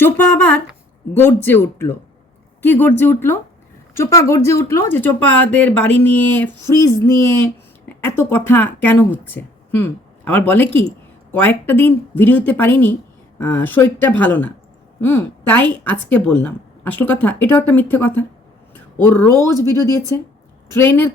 চোপা আবার গর্জে উঠল। কি গর্জে উঠল? চোপা গর্জে উঠল যে চোপাদের বাড়ি নিয়ে ফ্রিজ নিয়ে এত কথা কেন হচ্ছে? হুম, আবার বলে কি, কয়েকটা দিন ভিডিও দিতে পারিনি শরীরটা ভালো না। হুম, তাই আজকে বললাম। আসল কথা, এটাও একটা মিথ্যে কথা। ও রোজ ভিডিও দিয়েছে, ট্রেনের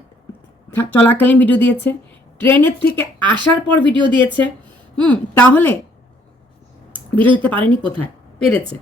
চলাকালীন ভিডিও দিয়েছে, ট্রেনের থেকে আসার পর ভিডিও দিয়েছে। হুম, তাহলে ভিডিও দিতে পারেনি কোথায়? পেরেছে।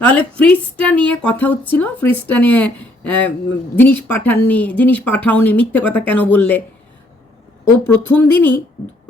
তাহলে ফ্রিজটা নিয়ে কথা হচ্ছিল, ফ্রিজটা নিয়ে জিনিস পাঠাননি, জিনিস পাঠাওনি, মিথ্যে কথা কেন বললে? ও প্রথম দিনই,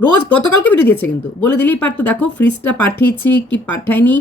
রোজ গতকালকে ভিডিও দিয়েছে কিন্তু, বলে দিলেই পারতো, দেখো, ফ্রিজটা পাঠিয়েছি কি পাঠাইনি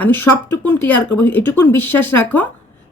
আমি সবটুকুন ক্লিয়ার করব, এটুকুন বিশ্বাস রাখো,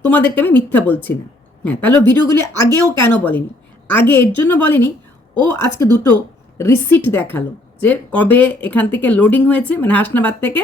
তোমাদেরকে আমি মিথ্যা বলছি না। হ্যাঁ তাহলে ভিডিওগুলি আগেও কেন বলেনি? আগে এর জন্য বলেনি, ও আজকে দুটো রিসিট দেখাল, যে কবে এখান থেকে লোডিং হয়েছে মানে হাসনাবাদ থেকে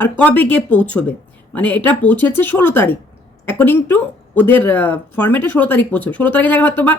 আর কবে গিয়ে পৌঁছবে? মানে এটা পৌঁছেছে ষোলো তারিখ। অ্যাকর্ডিং টু ওদের ফর্মেটে ষোলো তারিখ পৌঁছবে। ষোলো তারিখের জায়গায় হয়তো বা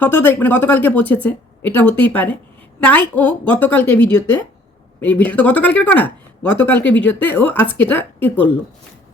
সতেরো তারিখ মানে গতকালকে পৌঁছেছে। এটা হতেই পারে। তাই ও গতকালকে ভিডিওতে, এই ভিডিও তো গতকালকের করা গতকালকে ভিডিওতে ও আজকে এটা ই করল।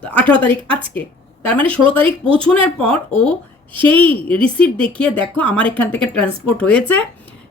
তো আঠারো তারিখ আজকে। তার মানে ষোলো তারিখ পৌঁছনের পর ও সেই রিসিট দেখিয়ে দেখো আমার এখান থেকে ট্রান্সপোর্ট হয়েছে,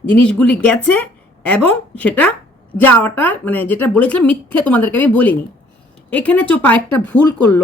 জিনিসগুলি গেছে এবং সেটা যাওয়াটা মানে যেটা বলেছিলাম মিথ্যে তোমাদেরকে আমি বলিনি। এখানে চোপা একটা ভুল করল।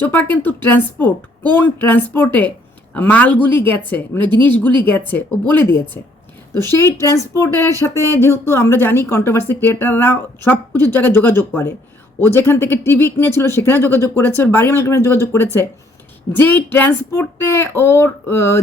চোপা কিন্তু ট্রান্সপোর্ট কোন ট্রান্সপোর্টে মালগুলি গেছে মানে জিনিসগুলি গেছে, ও বলে দিয়েছে। তো সেই ট্রান্সপোর্টের সাথে যেহেতু আমরা জানি কন্ট্রোভার্সি ক্রিয়েটাররা সব কিছুর জায়গায় যোগাযোগ করে। ও যেখান থেকে টিভি কিনেছিল সেখানে যোগাযোগ করেছে, ওর বাড়ি মালিকের যোগাযোগ করেছে। যেই ট্রান্সপোর্টে ওর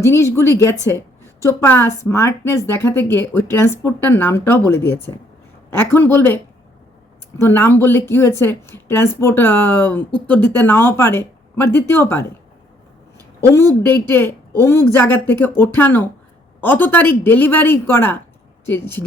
জিনিসগুলি গেছে, চোপা স্মার্টনেস দেখাতে গিয়ে ওই ট্রান্সপোর্টটার নামটাও বলে দিয়েছে। এখন বলবে তো নাম বললে কি হয়েছে? ট্রান্সপোর্ট উত্তর দিতে নাও পারে, বা দিতেও পারে। অমুক ডেটে অমুক জায়গার থেকে ওঠানো, অত তারিখ ডেলিভারি করা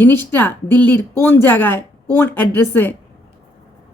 জিনিসটা দিল্লির কোন জায়গায়, কোন অ্যাড্রেসে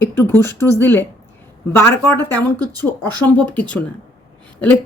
একটু ঘুষ টুস দিলে, বার করাটা তেমন কিছু অসম্ভব কিছু না। তাহলে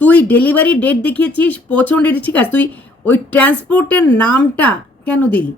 তুই ডেলিভারি ডেট দেখিয়েছিস পৌঁছানো ডেট ঠিক আছে, তুই ওই ট্রান্সপোর্টের নামটা কেন দিলি?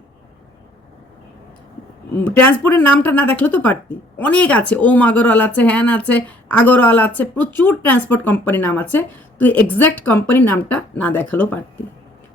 ট্রান্সপোর্টের নামটা না দেখলে তো পারতি। অনেক আছে, ওম আগরওয়াল আছে, হ্যান আছে, আগরওয়াল আছে, প্রচুর ট্রান্সপোর্ট কোম্পানির নাম আছে তুই এক্স্যাক্ট কোম্পানির নামটা না দেখালেও পারতি।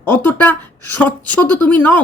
অতটা স্বচ্ছ তো তুমি নও,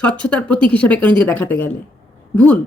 স্বচ্ছতার প্রতীক হিসেবে কেন নিজেকে দেখাতে গেলে। ভুল।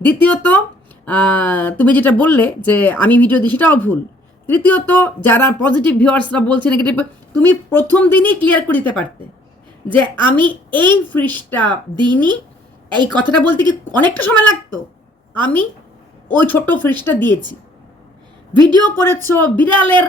দ্বিতীয়ত তুমি যেটা বললে যে আমি ভিডিও দিই, সেটাও ভুল। তৃতীয়ত, যারা পজিটিভ ভিউয়ার্সরা বলছে নেগেটিভ তুমি প্রথম দিনই ক্লিয়ার করে দিতে পারতে যে আমি এই ফ্রিজটা দিইনি এই কথাটা বলতে কি অনেকটা সময় লাগতো? আমি ওই ছোট ফ্রিজটা দিয়েছি। ভিডিও করেছ, বিড়ালের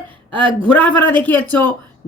ঘোরাফেরা দেখিয়েছো,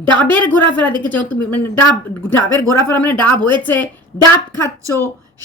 ডাবের ঘোরাফেরা দেখেছ তুমি মানে ডাব, ডাবের ঘোরাফেরা মানে ডাব হয়েছে, ডাব খাচ্ছ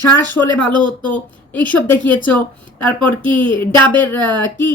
শ্বাস হলে ভালো হতো, এইসব দেখিয়েছো। তারপর কি ডাবের কি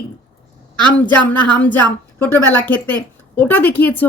আমজাম না হামজাম ছোটোবেলা খেতে, ওটা দেখিয়েছ,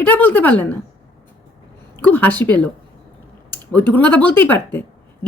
এটা বলতে পারলে না। খুব হাসি পেল। ওইটুকুন কথা বলতেই পারতে।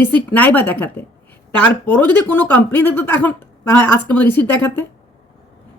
রিসিট নাই বা দেখাতে। তারপরও যদি কোনো কমপ্লেন দিত তখন তাহলে আজকে আমাদের রিসিট দেখাতে।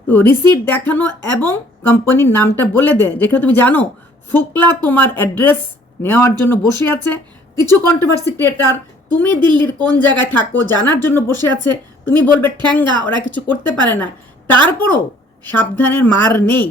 তো রিসিট দেখানো এবং কোম্পানির নামটা বলে দে যেখানে তুমি জানো, ফোকলা তোমার অ্যাড্রেস নেওয়ার জন্য বসে আছে। কিছু কন্ট্রোভার্সি ক্রিয়েটার তুমি দিল্লির কোন জায়গায় থাকো জানার জন্য বসে আছে। তুমি বলবে, ঠ্যাঙ্গা, ওরা কিছু করতে পারে না। তারপরও সাবধানের মার নেই।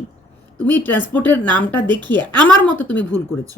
তুমি ট্রান্সপোর্টের নামটা দেখিয়ে আমার মতে তুমি ভুল করেছ।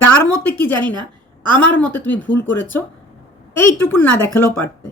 তার মতে কি জানি না, আমার মতে তুমি ভুল করেছ। এইটুকুন না দেখালেও পারতে।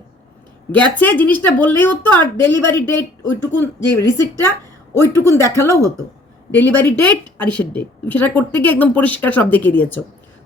গেছে, জিনিসটা বললেই হতো আর ডেলিভারি ডেট ওইটুকুন, যে রিসিপ্টটা ওইটুকুন দেখালেও হতো। ডেলিভারি ডেট আর ইসের ডেট তুমি সেটা করতে গিয়ে একদম পরিষ্কার সব দেখিয়ে দিয়েছ।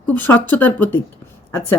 খুব স্বচ্ছতার প্রতীক। আচ্ছা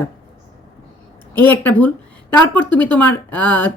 এই একটা ভুল। তারপর তুমি তোমার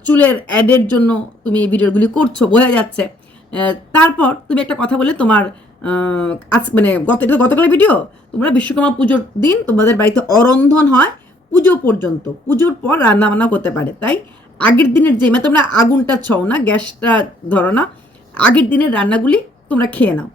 চুলের অ্যাডের জন্য তুমি এই ভিডিওগুলি করছ, বোঝা যাচ্ছে। তারপর তুমি একটা কথা বলে তোমার আজ মানে গত, এটা গতকালের ভিডিও তোমরা বিশ্বকর্মা পুজোর দিন তোমাদের বাড়িতে অরন্ধন হয় পুজো পর্যন্ত, পুজোর পর রান্নাবান্না করতে পারে, তাই? আগের দিনের যে মানে তোমরা আগুনটা ছও না, গ্যাসটা ধরো না, আগের দিনের রান্নাগুলি তোমরা খেয়ে নাও।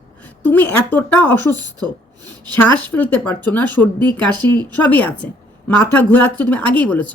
তুমি এতটা অসুস্থ, শ্বাস ফেলতে পারছ না, সর্দি, কাশি, সবই আছে। মাথা ঘোরাচ্ছ, তুমি আগেই বলেছ।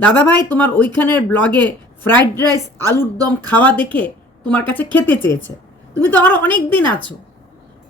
দাদাভাই, তোমার ওইখানের ব্লগে ফ্রাইড রাইস, আলুর দম খাওয়া দেখে তোমার কাছে খেতে চেয়েছে। তুমি তো আরও অনেক দিন আছো।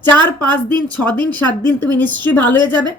চার, পাঁচ দিন, ছ দিন, সাত দিন তুমি নিশ্চয়ই ভালো হয়ে যাবে।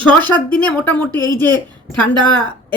ছ সাত দিনে মোটামুটি এই যে ঠান্ডা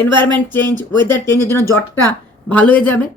এনভায়রনমেন্ট চেঞ্জ ওয়েদার চেঞ্জের জন্য জ্বরটা ভালো হয়ে যাবে।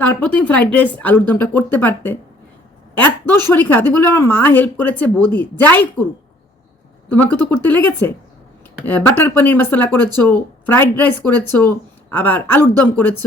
তারপর তুমি ফ্রাইড রাইস আলুর দমটা করতে পারতে। এত শরীর খারাপ। তুই বলবি, আমার মা হেল্প করেছে বৌদি। যাই করুক, তোমাকে তো করতে লেগেছে। বাটার পনির মশলা করেছ ফ্রাইড রাইস করেছ, আবার আলুর দম করেছ।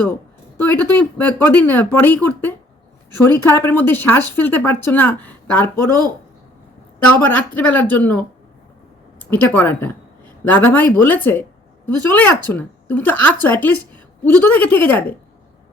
তো এটা তুমি কদিন পরেই করতে। শরীর খারাপের মধ্যে শ্বাস ফেলতে পারছ না। তারপরও তাও আবার রাত্রিবেলার জন্য এটা করাটা। দাদাভাই বলেছে, তুমি চলে যাচ্ছ না, তুমি তো আছো অ্যাটলিস্ট পুজো তো থেকে থেকে যাবে।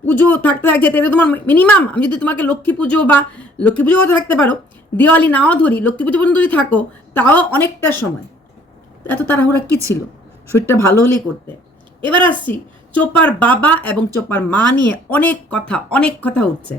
পুজো থাকতে থাকতে যেতে তোমার মিনিমাম আমি যদি তোমাকে লক্ষ্মী পুজো বা লক্ষ্মী পুজোও থাকতে পারো, দিওয়ালি নাও ধরি, লক্ষ্মী পুজো পর্যন্ত যদি থাকো, তাও অনেকটা সময়। এত তাড়াহুড়া কী ছিল? শরীরটা ভালো হলেই করতে। এবার আসছি, চোপার বাবা এবং চোপার মা নিয়ে অনেক কথা অনেক কথা উঠছে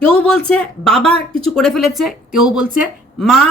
কেউ বলছে, বাবা কিছু করে ফেলেছে। কেউ বলছে, মা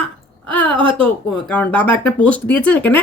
হয়তো কারণ বাবা একটা পোস্ট দিয়েছে এখানে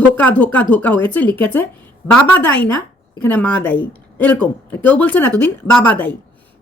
ধোকা ধোকা ধোকা হয়েছে, লিখেছে, বাবা দায়ী না, এখানে মা দায়ী। এরকম। কেউ বলছে না এতদিন, বাবা দায়ী।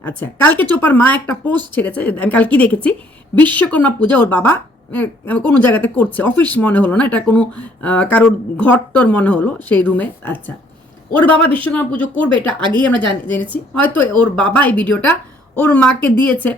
আচ্ছা কালকে চোপার মা একটা পোস্ট ছেড়েছে, আমি কালকে দেখেছি, বিশ্বকর্মা পূজা ওর বাবা কোনো জায়গাতে করছে, অফিস মনে হলো না, এটা কোনো কারোর ঘরটর মনে হলো, সেই রুমে আচ্ছা। ওর বাবা বিশ্বকর্মা পুজো করবে, এটা আগেই আমরা জানি, জেনেছি। হয়তো ওর বাবা এই ভিডিওটা ওর মাকে দিয়েছে,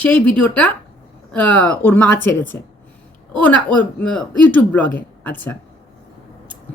সেই ভিডিওটা ওর মা ছেড়েছে। ও না, ও ইউটিউব ব্লগে আচ্ছা।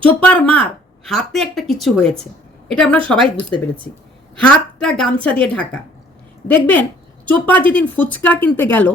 চোপার মার হাতে একটা কিছু হয়েছে, এটা আমরা সবাই বুঝতে পেরেছি। হাতটা গামছা দিয়ে ঢাকা। দেখবেন, চোপা যেদিন ফুচকা কিনতে গেল,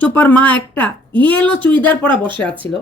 চোপার মা একটা ইয়েলো চুড়িদার পরা বসে আছিল।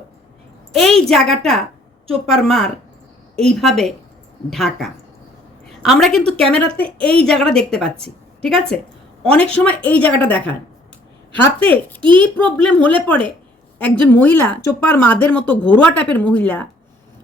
এই জায়গাটা চোপার মার এইভাবে ঢাকা। আমরা কিন্তু ক্যামেরাতে এই জায়গাটা দেখতে পাচ্ছি, ঠিক আছে? অনেক সময় এই জায়গাটা দেখান হাতে কি প্রবলেম হলে পরে একজন মহিলা চোপার মাদের মতো ঘরোয়া টাইপের মহিলা,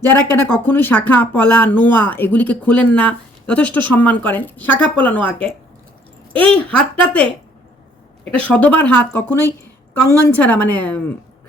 যারা কেন কখনোই শাখা, পলা, নোয়া এগুলিকে খোলেন না, যথেষ্ট সম্মান করেন। শাখা, পলা, নোয়াকে। এই হাতটাতে একটা সদবার হাত, কখনোই কঙ্গন ছাড়া মানে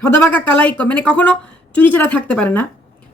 সদবাকা কালাই মানে কখনো চুরি ছাড়া থাকতে পারে না।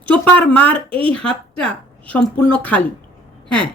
চোপার মার এই হাতটা সম্পূর্ণ খালি। হ্যাঁ।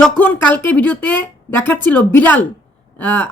যখন কালকে ভিডিওতে দেখাচ্ছিল বিড়াল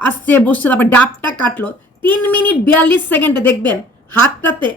আসছে, বসছে, তারপর ডাবটা কাটলো তিন মিনিট বিয়াল্লিশ সেকেন্ডে দেখবেন হাতটাতে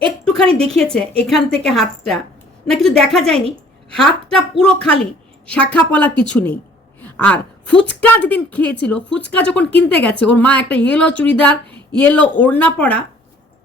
একটুখানি দেখিয়েছে এখান থেকে হাতটা। না, কিছু দেখা যায়নি। হাতটা পুরো খালি, শাখা পলা কিছু নেই। আর ফুচকা যেদিন খেয়েছিল, ফুচকা যখন কিনতে গেছে, ওর মা একটা ইয়েলো চুড়িদার ইয়েলো ওড়না পরা,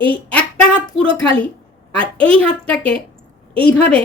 এই একটা হাত পুরো খালি, আর এই হাতটাকে এইভাবে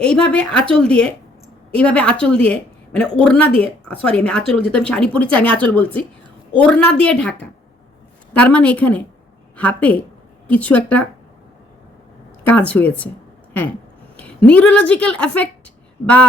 এইভাবে আঁচল দিয়ে, এইভাবে আঁচল দিয়ে মানে ওড়না দিয়ে সরি আমি আঁচল যেহেতু আমি শাড়ি পরেছি, আমি আঁচল বলছি, ওড়না দিয়ে ঢাকা। তার মানে এখানে হাতে কিছু একটা কাজ হয়েছে হ্যাঁ। নিউরোলজিক্যাল এফেক্ট বা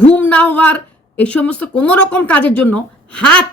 ঘুম না হওয়ার এই সমস্ত কোনো রকম কাজের জন্য হাত,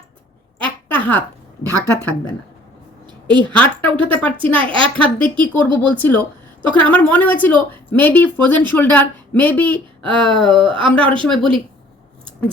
একটা হাত ঢাকা থাকবে না। এই হাতটা উঠাতে পারছি না, এক হাত দিয়ে কী করব বলছিল, তখন আমার মনে হয়েছিল মেবি ফ্রোজেন শোল্ডার মেবি আমরা অনেক সময় বলি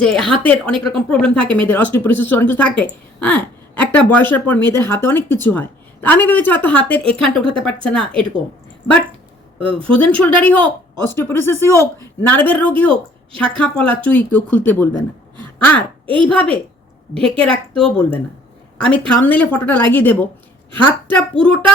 যে হাতের অনেক রকম প্রবলেম থাকে, মেয়েদের অস্টিওপোরোসিস অনেক কিছু থাকে হ্যাঁ। একটা বয়সের পর মেয়েদের হাতে অনেক কিছু হয়। তা আমি ভেবেছি হয়তো হাতের এখানটা উঠাতে পারছে না এরকম। বাট ফ্রোজেন শোল্ডারই হোক অস্টিওপোরোসিসই হোক নার্ভের রোগী হোক, শাখা পলা চুই কেউ খুলতে বলবে না। আর এইভাবে ঢেকে রাখতেও বলবে না। আমি থামনেলে ফটোটা লাগিয়ে দেব। হাতটা পুরোটা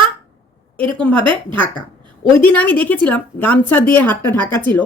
এরকমভাবে ঢাকা। ওই দিন আমি দেখেছিলাম গামছা দিয়ে হাতটা ঢাকা ছিল,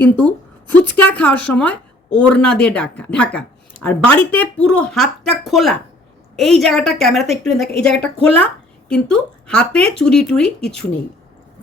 কিন্তু ফুচকা খাওয়ার সময় ওড়না দিয়ে ঢাকা ঢাকা। আর বাড়িতে পুরো হাতটা খোলা। এই জায়গাটা ক্যামেরাতে একটু দেখ, এই জায়গাটা খোলা, কিন্তু হাতে চুরি টুরি কিছু নেই।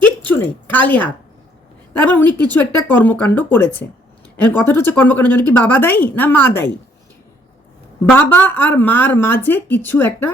কিচ্ছু নেই, খালি হাত। তারপর উনি কিছু একটা কর্মকাণ্ড করেছে। এখন কথাটা হচ্ছে কর্মকাণ্ডের জন্য কি বাবা দায়ী না মা দায়ী? বাবা আর মার মাঝে কিছু একটা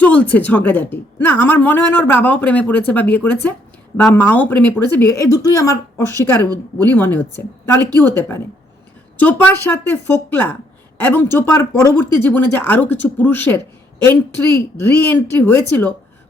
চলছে ঝগড়াঝাটি। না, আমার মনে হয় না ওর বাবাও প্রেমে পড়েছে বা বিয়ে করেছে, বা মাও প্রেমে পড়েছে, বিয়ে এই দুটোই আমার অস্বীকার বলি মনে হচ্ছে। তাহলে কি হতে পারে? চোপার সাথে ফোকলা এবং চোপার পরবর্তী জীবনে যে আরও কিছু পুরুষের এন্ট্রি রি এন্ট্রি হয়েছিল,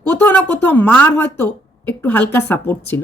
কোথাও না কোথাও মার হয়তো একটু হালকা সাপোর্ট ছিল।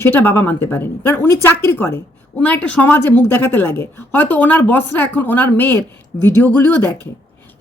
সেটা বাবা মানতে পারেনি। কারণ উনি চাকরি করে ওনার একটা সমাজে মুখ দেখাতে লাগে। হয়তো ওনার বসরা এখন ওনার মেয়ের ভিডিওগুলিও দেখে।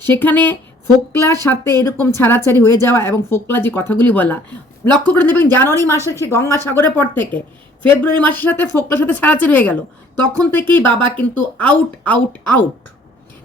সেখানে ফোকলার সাথে এরকম ছাড়াছাড়ি হয়ে যাওয়া এবং ফোকলা যে কথাগুলি বলা, লক্ষ্য করে দেখবেন জানুয়ারি মাসে সে গঙ্গাসাগরের পর থেকে, ফেব্রুয়ারি মাসের সাথে ফোকলার সাথে ছাড়াছাড়ি হয়ে গেল। তখন থেকেই বাবা কিন্তু আউট আউট আউট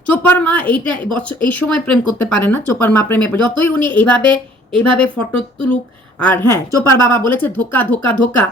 চোপার মা এইটা বছর, এই সময় প্রেম করতে পারে না। চোপার মা প্রেমে যতই উনি এইভাবে এইভাবে ফটো তুলুক, আর হ্যাঁ চোপার বাবা বলেছে ধোকা ধোকা ধোকা।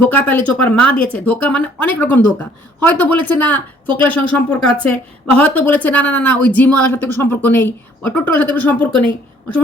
ধোকা তাহলে চোপার মা দিয়েছে। ধোকা মানে অনেক রকম ধোকা। হয়তো বলেছে না, ফোকলার সঙ্গে সম্পর্ক আছে, বা হয়তো বলেছে না না না না, ওই জিমওয়ালার সাথে কোনো সম্পর্ক নেই, বা টোটোর সাথে কোনো সম্পর্ক নেই।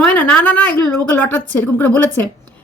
হয় না না না না, এগুলো লোকে লটাচ্ছে, এরকম করে বলেছে।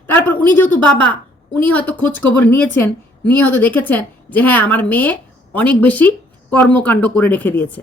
তারপর উনি যেহেতু বাবা, উনি হয়তো খোঁজ খবর নিয়েছেন, নিয়ে হয়তো দেখেছেন যে হ্যাঁ আমার মেয়ে অনেক বেশি কর্মকাণ্ড করে রেখে দিয়েছে।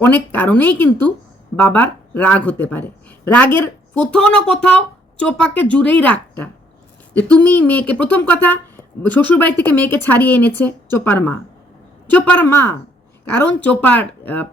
অনেক কারণেই কিন্তু বাবার রাগ হতে পারে। রাগের কোথাও না কোথাও চোপাকে জুড়েই রাগটা যে তুমি মেয়েকে, প্রথম কথা, শ্বশুরবাড়ি থেকে মেয়েকে ছাড়িয়ে এনেছে চোপার মা। চোপার মা, কারণ চোপার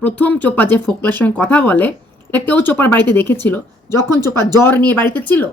প্রথম চোপা যে ফোকলার সঙ্গে কথা বলে, এটা কেউ চোপার বাড়িতে দেখেছিল, যখন চোপা জ্বর নিয়ে বাড়িতে ছিল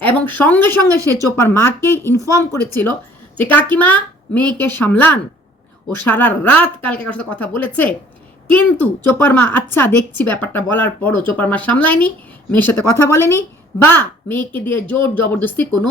এবং সঙ্গে সঙ্গে সে চোপার মাকেই ইনফর্ম করেছিল যে, কাকিমা, মেয়েকে সামলান। ও সারা রাত কালকে কারোর সাথে কথা বলেছে কিন্তু চোপার মা আচ্ছা দেখছি ব্যাপারটা বলার পরও চোপার মা সামলায়নি, মেয়ের সাথে কথা বলেনি, বা মেয়েকে দিয়ে জোর জবরদস্তি কোনো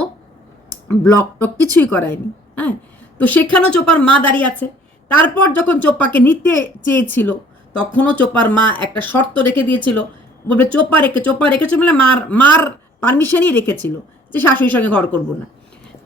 ব্লক টক কিছুই করায়নি হ্যাঁ? তো সেখানেও চোপার মা দাঁড়িয়ে আছে। তারপর যখন চোপাকে নিতে চেয়েছিল, তখনও চোপার মা একটা শর্ত রেখে দিয়েছিল। বলবে চোপা রেখে চোপা রেখেছে বলে মার মার পারমিশনই রেখেছিল যে শাশুড়ির সঙ্গে ঘর করব না।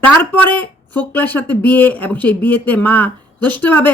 তারপরে ফোকলার সাথে বিয়ে, এবং সেই বিয়েতে মা যথেষ্টভাবে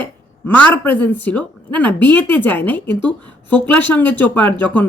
মার প্রেজেন্স ছিল। না না, বিয়েতে যায় নাই, কিন্তু ফোকলার সঙ্গে চোপার যখন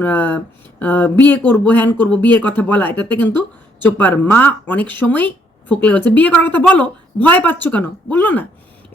বিয়ে করব, হ্যান করব, বিয়ের কথা বলা, এটাতে কিন্তু চোপার মা অনেক সময়ই ফোকলা বলছে, বিয়ে করার কথা বলো, ভয় পাচ্ছ কেন? বলল না।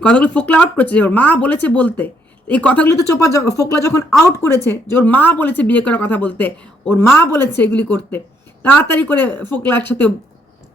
কথাগুলো ফোকলা আউট করেছে, যে ওর মা বলেছে বলতে। এই কথাগুলি তো চোপা ফোকলা যখন আউট করেছে, যে ওর মা বলেছে বিয়ে করার কথা বলতে, ওর মা বলেছে এগুলি করতে, তাড়াতাড়ি করে ফোকলার সাথে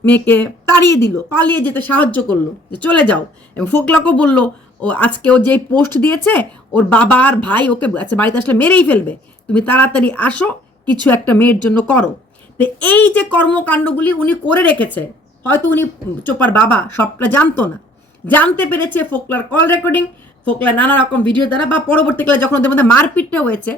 মেয়েকে তাড়িয়ে দিল, পালিয়ে যেতে সাহায্য করল, যে চলে যাও। এবং ফোকলাকেও বলল ও আজকে ও যে পোস্ট দিয়েছে, ওর বাবা আর ভাই ওকে আচ্ছা বাড়িতে আসলে মেরেই ফেলবে। তুমি তাড়াতাড়ি আসো, কিছু একটা মেয়ের জন্য করো। তো এই যে কর্মকাণ্ডগুলি উনি করে রেখেছে, হয়তো উনি চোপার বাবা, সবটা জানতো না। জানতে পেরেছে ফোকলার কল রেকর্ডিং, ফোকলা নানা রকম ভিডিও দ্বারা, বা পরবর্তীকালে যখন ওদের মধ্যে মারপিটটা হয়েছে,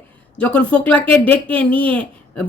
যখন ফোকলাকে ডেকে নিয়ে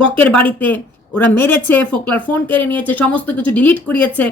বকের বাড়িতে ওরা মেরেছে, ফোকলার ফোন কেড়ে নিয়েছে, সমস্ত কিছু ডিলিট করিয়েছে,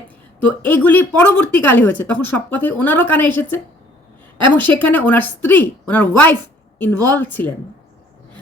তো এগুলি পরবর্তীকালে হয়েছে। তখন সব কথাই ওনারও কানে এসেছে। এবং সেখানে ওনার স্ত্রী, ওনার ওয়াইফ ইনভলভ ছিলেন।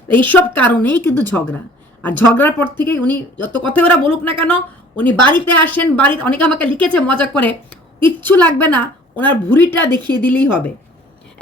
এইসব কারণেই কিন্তু ঝগড়া। আর ঝগড়ার পর থেকেই উনি যত কথাই ওরা বলুক না কেন, উনি বাড়িতে আসেন, বাড়িতে অনেকে আমাকে লিখেছে মজা করে, কিচ্ছু লাগবে না, ওনার ভুঁড়িটা দেখিয়ে দিলেই হবে।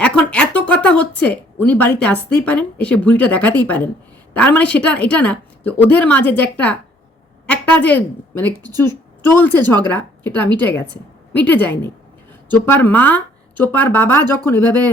এখন এত কথা হচ্ছে, উনি বাড়িতে আসতেই পারেন, এসে ভুঁড়িটা দেখাতেই পারেন। তার মানে সেটা, এটা না যে ওদের মাঝে যে একটা একটা যে মানে কিছু চলছে ঝগড়া, সেটা মিটে গেছে, মিটে যায়নি। চোপার মা চোপার বাবা যখন এভাবে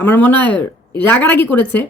আমার মনে হয় রাগারাগি করেছে,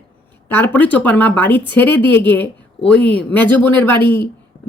তারপরে চোপার মা বাড়ি ছেড়ে দিয়ে গিয়ে ওই মেজ বোনের বাড়ি,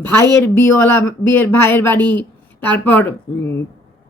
ভাইয়ের বিয়েওয়ালা, বিয়ের ভাইয়ের বাড়ি, তারপর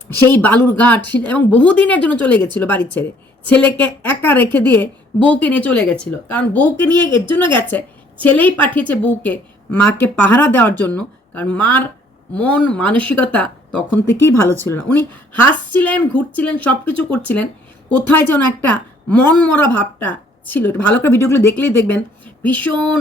সেই বালুর ঘাট এবং বহুদিনের জন্য চলে গেছিল বাড়ি ছেড়ে। ছেলেকে একা রেখে দিয়ে বউকে নিয়ে চলে গেছিল। কারণ বউকে নিয়ে এর জন্য গেছে, ছেলেই পাঠিয়েছে বউকে মাকে পাহারা দেওয়ার জন্য। কারণ মার মন, মানসিকতা তখন থেকেই ভালো ছিল না। উনি হাসছিলেন, ঘুরছিলেন সব কিছু করছিলেন। কোথায় যেন একটা মন মরা ভাবটা ছিল। ভালো করে ভিডিওগুলো দেখলেই দেখবেন, ভীষণ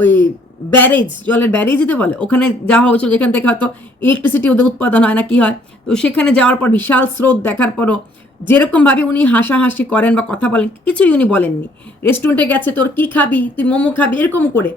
ওই ব্যারেজ, জলের ব্যারেজ ব্যারেজই বলে, ওখানে যাওয়া হয়েছিল। যেখান থেকে হয়তো ইলেকট্রিসিটি ওদের উৎপাদন হয় না, কি হয়। তো সেখানে যাওয়ার পর বিশাল স্রোত দেখার পরও যেরকমভাবে উনি হাসাহাসি করেন বা কথা বলেন, কিছুই উনি বলেননি। রেস্টুরেন্টে গেছে, তোর কি খাবি? তুই মোমো খাবি? এরকম করে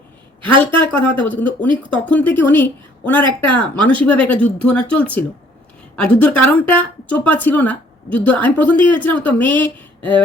হালকা কথাবার্তা বলছে, কিন্তু উনি তখন থেকে উনি ওনার একটা মানসিকভাবে একটা যুদ্ধ ওনার চলছিল। আর যুদ্ধের কারণটা চোপা ছিল না। যুদ্ধ, আমি প্রথম দিকে ভেবেছিলাম তো মেয়ে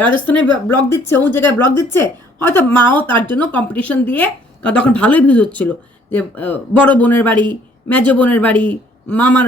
রাজস্থানে ব্লগ দিচ্ছে, অমুক জায়গায় ব্লগ দিচ্ছে, হয়তো মাও তার জন্য কম্পিটিশন দিয়ে তখন ভালোই ভিউজ হচ্ছিল যে বড় বোনের বাড়ি, মেজো বোনের বাড়ি, মামার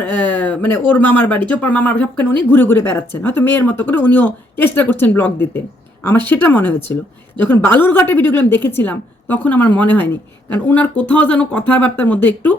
মানে ওর মামার বাড়ি, চোপার মামার সবখানে উনি ঘুরে ঘুরে বেড়াচ্ছেন। হয়তো মেয়ের মতো করে উনিও চেষ্টা করছেন ব্লগ দিতে। আমার সেটা মনে হয়েছিল। যখন বালুরঘাটে ভিডিওগুলো আমি দেখেছিলাম, তখন আমার মনে হয়নি। কারণ ওনার কোথাও যেন কথাবার্তার মধ্যে একটু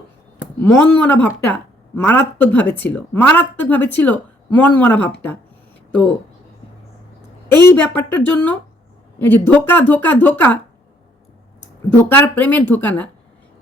মন মরা ভাবটা মারাত্মকভাবে ছিল। মারাত্মকভাবে ছিল মন মরা ভাবটা। তো এই ব্যাপারটার জন্য এই যে ধোকা ধোকা ধোকা, ধোকার প্রেমের ধোকা না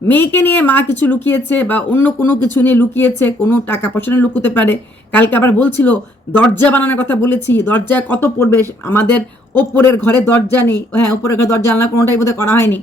মেয়েকে নিয়ে মা কিছু লুকিয়েছে বা অন্য কোনো কিছু নিয়ে লুকিয়েছে, কোনো টাকা পয়সা নিয়ে লুকোতে পারে। কালকে আবার বলছিল, দরজা বানানোর কথা বলেছি দরজা কত পড়বে? আমাদের ওপরের ঘরে দরজা নেই। হ্যাঁ ওপরের ঘরে দরজা আনলা কোনোটাই বোধহয় করা হয়নি।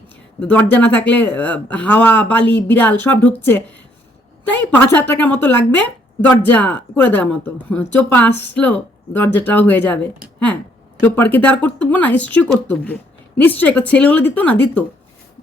দরজা না থাকলে হাওয়া, বালি, বিড়াল সব ঢুকছে। তাই পাঁচ হাজার টাকা মতো লাগবে দরজা করে দেওয়ার মতো। চোপা আসলো, দরজাটাও হয়ে যাবে। হ্যাঁ চোপার কি তার কর্তব্য না? নিশ্চয়ই কর্তব্য। নিশ্চয়ই একটা ছেলে হলে দিত না? দিত।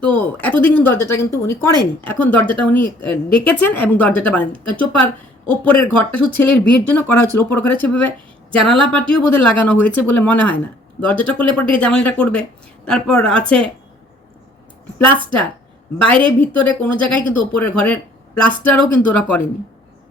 তো এতদিন দরজাটা কিন্তু উনি করেনি। এখন দরজাটা উনি ডেকেছেন এবং দরজাটা বানান চোপার ওপরের ঘরটা শুধু ছেলের বিয়ের জন্য করা হয়েছিল, ওপর ঘরে সেভাবে জানালা পাটিও বোধহয় লাগানো হয়েছে বলে মনে হয় না। দরজাটা করলে পরে থেকে জানালাটা করবে। তারপর আছে প্লাস্টার। বাইরে ভিতরে কোনো জায়গায় কিন্তু ওপরের ঘরের প্লাস্টারও কিন্তু ওরা করেনি।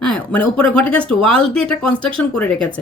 হ্যাঁ মানে ওপরের ঘরে জাস্ট ওয়াল দিয়ে একটা কনস্ট্রাকশন করে রেখেছে।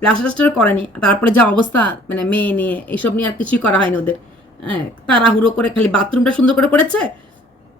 প্লাস্টার করেনি। তারপরে যা অবস্থা মানে মেয়ে নিয়ে এইসব নিয়ে আর কিছুই করা হয়নি ওদের। তাড়াহুড়ো করে খালি বাথরুমটা সুন্দর করে করেছে,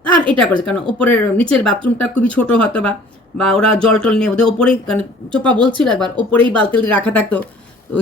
আর এটা করেছে, কারণ ওপরের, নিচের বাথরুমটা খুবই ছোট হয়তো বা বা ওরা জল টল নিয়ে ওদের ওপরেই, কারণ চোপা বলছিল একবার, ওপরেই বালতি রাখা থাকতো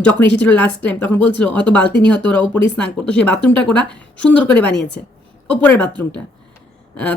যখন এসেছিল লাস্ট টাইম তখন বলছিল, হয়তো বালতি নিয়ে হতো ওরা ওপরেই স্নান করতো, সেই বাথরুমটা ওরা সুন্দর করে বানিয়েছে, ওপরের বাথরুমটা।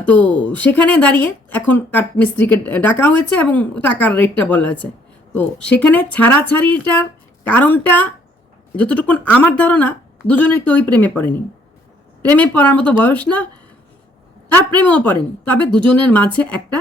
তো সেখানে দাঁড়িয়ে এখন কাঠ মিস্ত্রিকে ডাকা হয়েছে এবং টাকার রেটটা বলা হয়েছে। তো সেখানে ছাড়াছাড়িটার কারণটা যতটুকু আমার ধারণা দুজনের কেউই প্রেমে পড়েনি। প্রেমে পড়ার মতো বয়স না, আর প্রেমেও পড়েনি। তবে দুজনের মাঝে একটা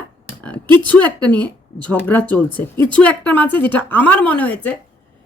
কিছু একটা নিয়ে ঝগড়া চলছে। কিছু একটা মাঝে যেটা আমার মনে হয়েছে,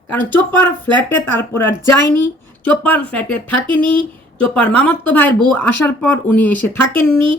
কারণ চোপার ফ্ল্যাটে তারপর আর যায়নি, চোপার ফ্ল্যাটে থাকেনি, চোপার মামাত্ম ভাইয়ের বউ আসার পর উনি এসে থাকেননি,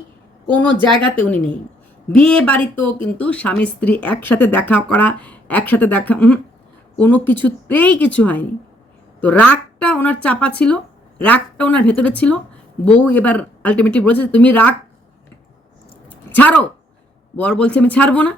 কোনো জায়গাতে উনি নেই। বিয়ে বাড়িতেও কিন্তু স্বামী স্ত্রী একসাথে দেখা করা, একসাথে দেখা কোনো কিছুতেই কিছু হয়নি। তো রাগটা ওনার চাপা ছিল, রাগটা ওনার ভেতরে ছিল। বউ এবার আলটিমেটলি বলেছে, তুমি রাগ ছাড়ো। বর বলছে, আমি ছাড়বো না।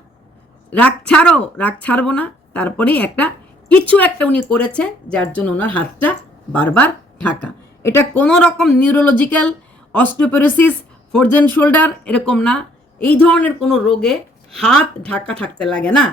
রাগ ছাড়ো, রাগ ছাড়বো না। তারপরেই একটা, কিছু একটা উনি করেছে যার জন্য ওনার হাতটা বারবার ঢাকা। এটা কোনো রকম নিউরোলজিক্যাল অস্টিওপেরোসিস ফোরজেন শোল্ডার এরকম না। এই ধরনের কোনো রোগে হাত ঢাকা থাকতে লাগে না।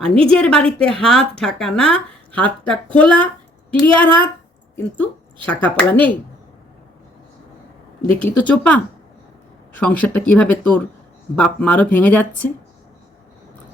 আর নিজের বাড়িতে হাত ঢাকা না, হাতটা খোলা ক্লিয়ার হাত, কিন্তু শাখাপলা নেই। দেখলি তো চোপা? সংসারটা কীভাবে তোর বাপ মারও ভেঙে যাচ্ছে?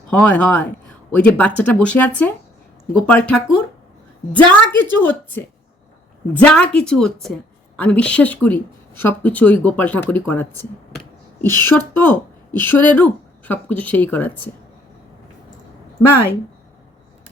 হয় হয়। ওই যে বাচ্চাটা বসে আছে, গোপাল ঠাকুর, যা কিছু হচ্ছে, যা কিছু হচ্ছে, আমি বিশ্বাস করি সব কিছু ওই গোপাল ঠাকুরই করাচ্ছে। ঈশ্বর তো, ঈশ্বরের রূপ, সব কিছু সেই করাচ্ছে। বাই